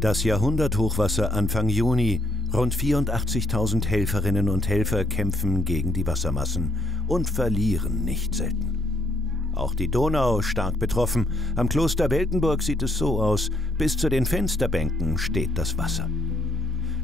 Das Jahrhunderthochwasser Anfang Juni. Rund 84.000 Helferinnen und Helfer kämpfen gegen die Wassermassen und verlieren nicht selten. Auch die Donau stark betroffen. Am Kloster Weltenburg sieht es so aus. Bis zu den Fensterbänken steht das Wasser.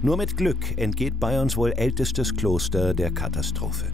Nur mit Glück entgeht Bayerns wohl ältestes Kloster der Katastrophe.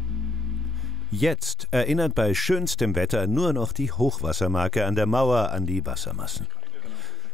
Jetzt erinnert bei schönstem Wetter nur noch die Hochwassermarke an der Mauer an die Wassermassen.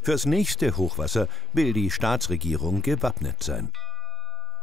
Fürs nächste Hochwasser will die Staatsregierung gewappnet sein.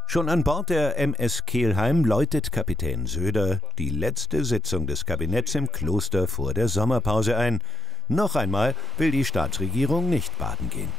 Schon an Bord der MS Kehlheim läutet Kapitän Söder die letzte Sitzung des Kabinetts im Kloster vor der Sommerpause ein. Noch einmal will die Staatsregierung nicht baden gehen.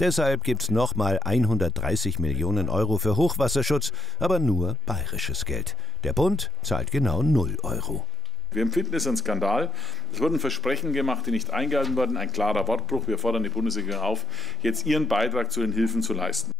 Deshalb gibt's nochmal 130 Millionen Euro für Hochwasserschutz, aber nur bayerisches Geld. Der Bund zahlt genau 0 Euro. Wir empfinden es als Skandal. Es wurden Versprechen gemacht, die nicht eingehalten wurden. Ein klarer Wortbruch. Wir fordern die Bundesregierung auf, jetzt ihren Beitrag zu den Hilfen zu leisten.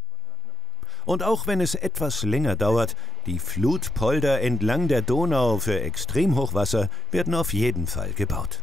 Und auch wenn es etwas länger dauert, die Flutpolder entlang der Donau für Extremhochwasser werden auf jeden Fall gebaut.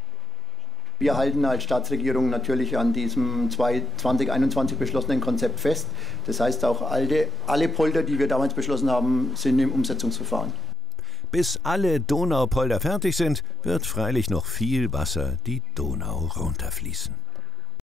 Wir halten als Staatsregierung natürlich an diesem 2021 beschlossenen Konzept fest. Das heißt, auch alle, alle Polder, die wir damals beschlossen haben, sind im Umsetzungsverfahren. Bis alle Donaupolder fertig sind, wird freilich noch viel Wasser die Donau runterfließen.